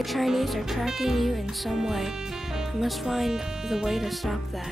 the Chinese are tracking you in some way. I must find the way to stop that.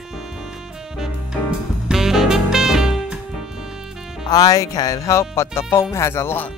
I can help, but the phone has a lock.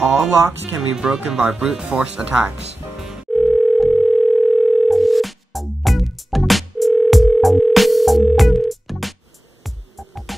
All locks can be broken by brute force attacks.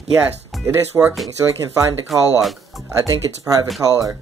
Yes, it is working, so I can find the call log. I think it's a private caller.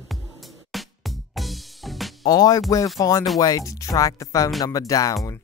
I will find a way to track the phone number down.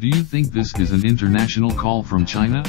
Do you think this is an international call from China?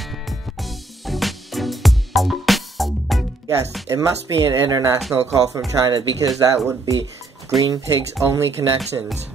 Yes, it must be an international call from China because that would be Green Pig's only connections.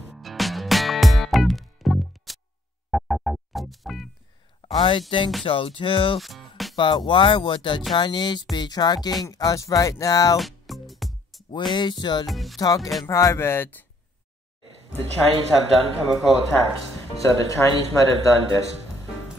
I think so too, but why would the Chinese be tracking us right now? We should talk in private. The Chinese have done chemical attacks, so the Chinese might have done this.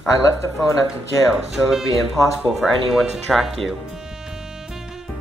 I left the phone at the jail, so it would be impossible for anyone to track you.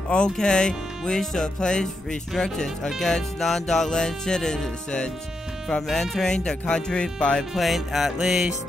Okay, we should place restrictions against non-Dogland citizens from entering the country by plane at least.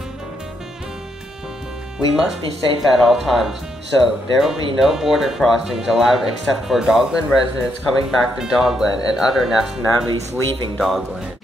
We must be safe at all times, so there will be no border crossings allowed except for Dogland residents coming back to Dogland and other nationalities leaving Dogland.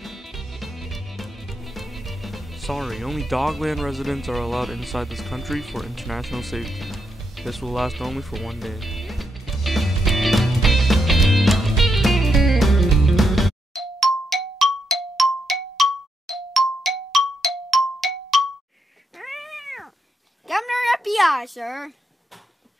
Sorry, only Dogland residents are allowed inside this country for international safety. This will last only for one day. FBI, sir.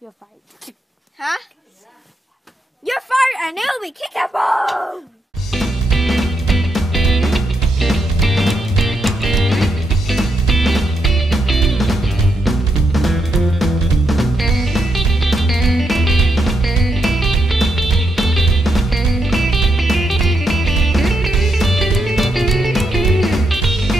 You're fired. Huh? You're fired and it'll be kickable!